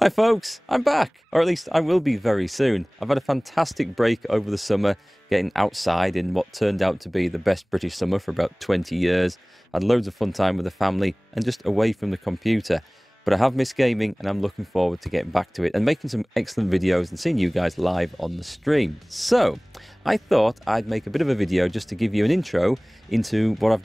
Hi folks, I'm back, or at least I will be very soon. I've had a fantastic break over the summer, getting outside in what turned out to be the best British summer for about 20 years. I had loads of fun time with the family and just away from the computer. But I have missed gaming and I'm looking forward to getting back to it and making some excellent videos and seeing you guys live on the stream. So, I thought I'd make a bit of a video just to give you an intro into what I've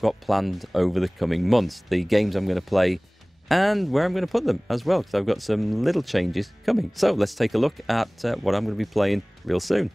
got planned over the coming months, the games I'm going to play and where I'm going to put them as well, because I've got some little changes coming. So let's take a look at uh, what I'm going to be playing real soon.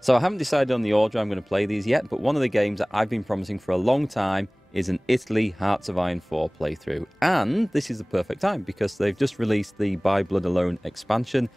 So I haven't decided on the order I'm going to play these yet, but one of the games that I've been promising for a long time is an Italy Hearts of Iron 4 playthrough. And this is the perfect time because they've just released the By Blood Alone expansion,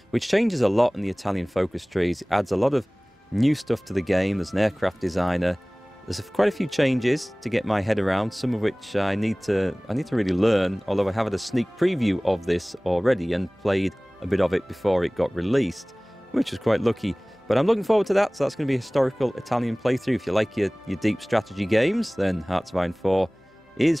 which changes a lot in the Italian focus trees. It adds a lot of new stuff to the game. There's an aircraft designer, there's quite a few changes to get my head around, some of which I need to I need to really learn, although I have had a sneak preview of this already and played a bit of it before it got released, which was quite lucky. But I'm looking forward to that, so that's going to be a historical Italian playthrough. If you like your, your deep strategy games, then Hearts of Iron 4 is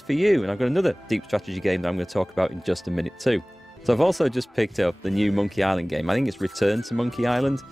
for you. And I've got another deep strategy game that I'm going to talk about in just a minute too. So I've also just picked up the new Monkey Island game. I think it's Return to Monkey Island.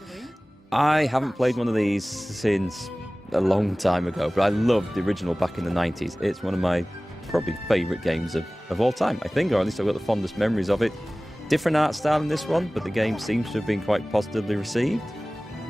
I haven't played one of these since a long time ago, but I loved the original back in the 90s. It's one of my probably favourite games of, of all time, I think, or at least I've got the fondest memories of it. Different art style in this one, but the game seems to have been quite positively received.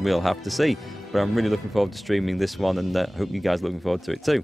We'll have to see. But I'm really looking forward to streaming this one and uh, hope you guys are looking forward to it too.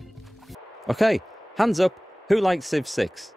Okay, hands up. Who likes Civ 6?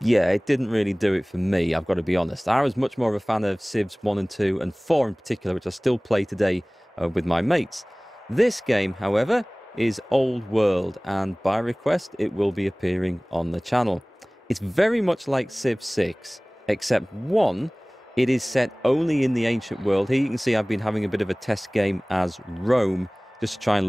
Yeah, it didn't really do it for me, I've got to be honest. I was much more of a fan of Civs 1 and 2 and 4 in particular, which I still play today uh, with my mates. This game, however, is Old World, and by request, it will be appearing on the channel. It's very much like Civ 6, except one, it is set only in the ancient world. Here you can see I've been having a bit of a test game as Rome, just to try and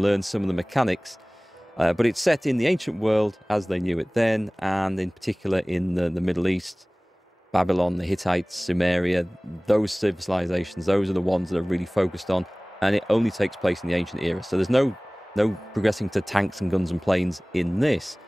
learn some of the mechanics. Uh, but it's set in the ancient world as they knew it then, and in particular in the, the Middle East, Babylon, the Hittites, Sumeria, those civilizations, those are the ones that are really focused on and it only takes place in the ancient era. So there's no no progressing to tanks and guns and planes in this.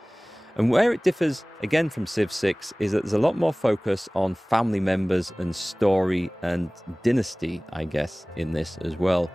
And where it differs again from Civ 6 is that there's a lot more focus on family members and story and dynasty, I guess, in this as well.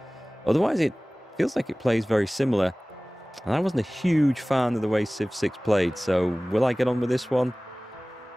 Otherwise, it feels like it plays very similar. And I wasn't a huge fan of the way Civ 6 played, so will I get on with this one?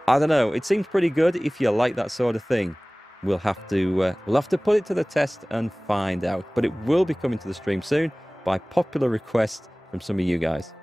I don't know. It seems pretty good if you like that sort of thing we'll have to uh, we'll have to put it to the test and find out. But it will be coming to the stream soon by popular request from some of you guys.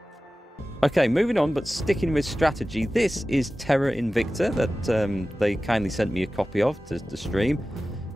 Okay, moving on, but sticking with strategy. This is Terra Invicta that um, they kindly sent me a copy of to, to stream.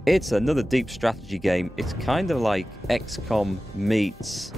It's another deep strategy game. It's kind of like XCOM meets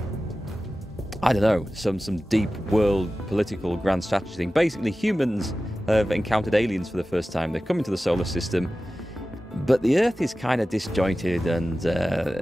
I don't know, some some deep world political grand strategy thing. Basically, humans have encountered aliens for the first time. They come into the solar system but the Earth is kind of disjointed and uh,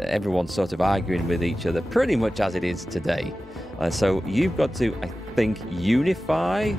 everyone's sort of arguing with each other, pretty much as it is today. Uh, so you've got to, I think, unify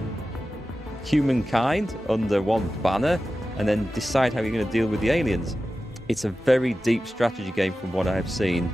humankind under one banner and then decide how you're going to deal with the aliens. It's a very deep strategy game from what I've seen.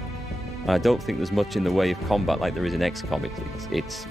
I don't think there's much in the way of combat like there is in XCOM. It's, it's,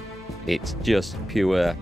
it's just pure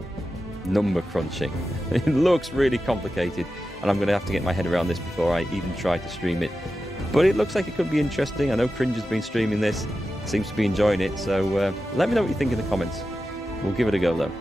number crunching. It looks really complicated, and I'm going to have to get my head around this before I even try to stream it. But it looks like it could be interesting. I know Cringe has been streaming this, seems to be enjoying it, so uh, let me know what you think in the comments. We'll give it a go though.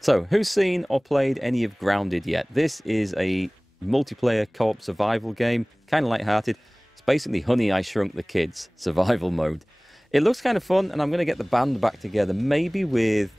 So, who's seen or played any of Grounded yet? This is a multiplayer co-op survival game, kind of light-hearted. It's basically Honey, I Shrunk the Kids survival mode. It looks kind of fun, and I'm going to get the band back together, maybe with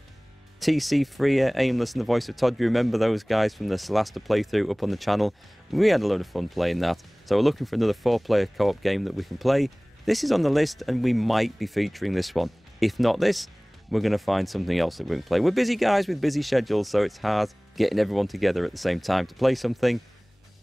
TC Freer, Aimless, and the voice of Todd. You remember those guys from the Solasta playthrough up on the channel? We had a load of fun playing that. So we're looking for another four-player co-op game that we can play. This is on the list, and we might be featuring this one. If not this, we're going to find something else that we can play. We're busy guys with busy schedules, so it's hard getting everyone together at the same time to play something.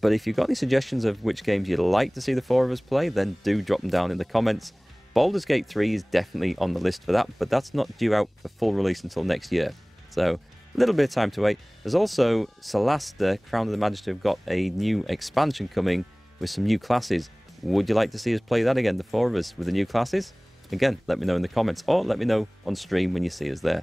But if you've got any suggestions of which games you'd like to see the four of us play, then do drop them down in the comments. Baldur's Gate 3 is definitely on the list for that, but that's not due out for full release until next year. So a little bit of time to wait. There's also Solasta, Crown of the Magister have got a new expansion coming with some new classes. Would you like to see us play that again, the four of us, with the new classes? Again, let me know in the comments, or let me know on stream when you see us there.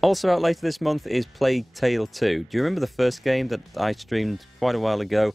Also out later this month is Plague Tale 2. Do you remember the first game that I streamed quite a while ago?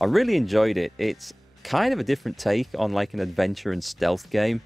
I really enjoyed it. It's kind of a different take on like an adventure and stealth game.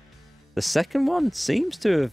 The second one seems to have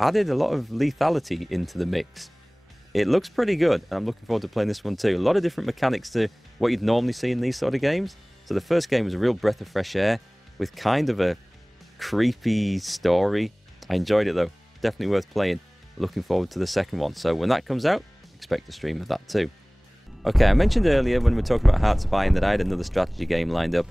added a lot of lethality into the mix. It looks pretty good, and I'm looking forward to playing this one too. A lot of different mechanics to what you'd normally see in these sort of games. So the first game was a real breath of fresh air with kind of a creepy story. I enjoyed it though. Definitely worth playing. Looking forward to the second one. So when that comes out, expect a stream of that too. Okay, I mentioned earlier when we were talking about Hearts of Iron that I had another strategy game lined up.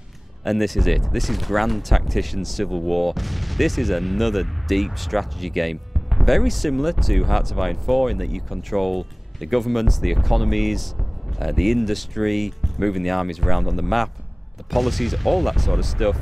And this is it. This is Grand Tactician Civil War. This is another deep strategy game. Very similar to Hearts of Iron 4 in that you control the governments, the economies, uh, the industry, moving the armies around on the map, the policies, all that sort of stuff.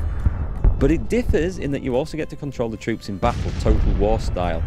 But it differs in that you also get to control the troops in battle, total war style.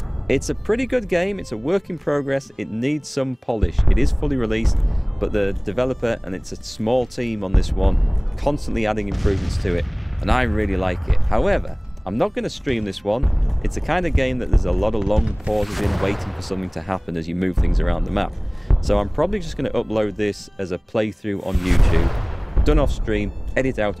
It's a pretty good game. It's a work in progress. It needs some polish. It is fully released, but the developer, and it's a small team on this one, constantly adding improvements to it, and I really like it. However, I'm not going to stream this one. It's the kind of game that there's a lot of long pauses in waiting for something to happen as you move things around the map. So I'm probably just going to upload this as a playthrough on YouTube, done off stream, edit out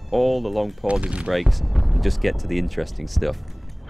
all the long pauses and breaks, and just get to the interesting stuff.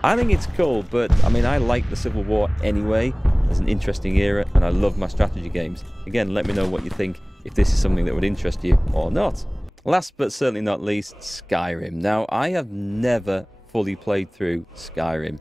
I think it's cool, but I mean, I like the Civil War anyway as an interesting era, and I love my strategy games. Again, let me know what you think, if this is something that would interest you or not. Last but certainly not least, Skyrim. Now, I have never fully played through Skyrim.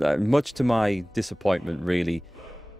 Uh, much to my disappointment, really.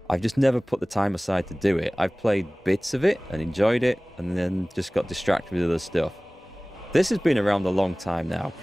I've just never put the time aside to do it. I've played bits of it and enjoyed it, and then just got distracted with other stuff. This has been around a long time now,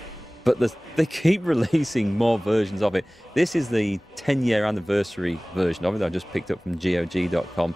but the, they keep releasing more versions of it. This is the 10 year anniversary version of it I just picked up from GOG.com.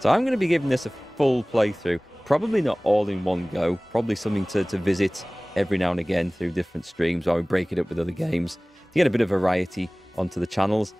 So I'm going to be giving this a full playthrough. Probably not all in one go, probably something to, to visit every now and again through different streams while we break it up with other games to get a bit of variety onto the channels.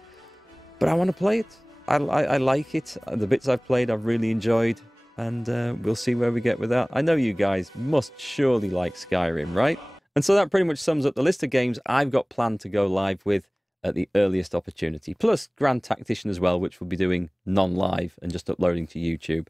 But I want to play it. I, I, I like it. The bits I've played I've really enjoyed and uh, we'll see where we get with that. I know you guys must surely like Skyrim, right? And so that pretty much sums up the list of games I've got planned to go live with at the earliest opportunity. Plus Grand Tactician as well, which we'll be doing non-live and just uploading to YouTube.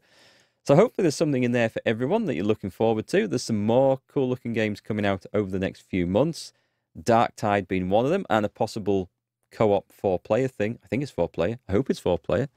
So hopefully there's something in there for everyone that you're looking forward to. There's some more cool looking games coming out over the next few months. Darktide being one of them and a possible co-op four player thing. I think it's four player. I hope it's four player.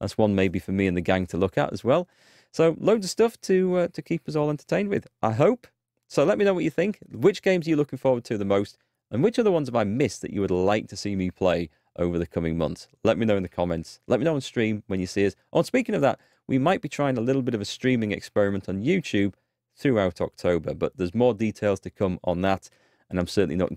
That's one maybe for me and the gang to look at as well. So loads of stuff to uh, to keep us all entertained with. I hope. So let me know what you think. Which games are you looking forward to the most? And which are the ones have I missed that you would like to see me play over the coming months? Let me know in the comments. Let me know on stream when you see us. Oh, speaking of that, we might be trying a little bit of a streaming experiment on YouTube throughout October, but there's more details to come on that. And I'm certainly not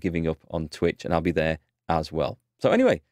giving up on Twitch, and I'll be there as well. So, anyway,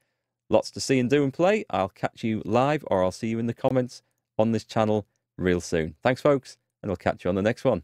lots to see and do and play. I'll catch you live, or I'll see you in the comments on this channel real soon. Thanks, folks, and I'll catch you on the next one.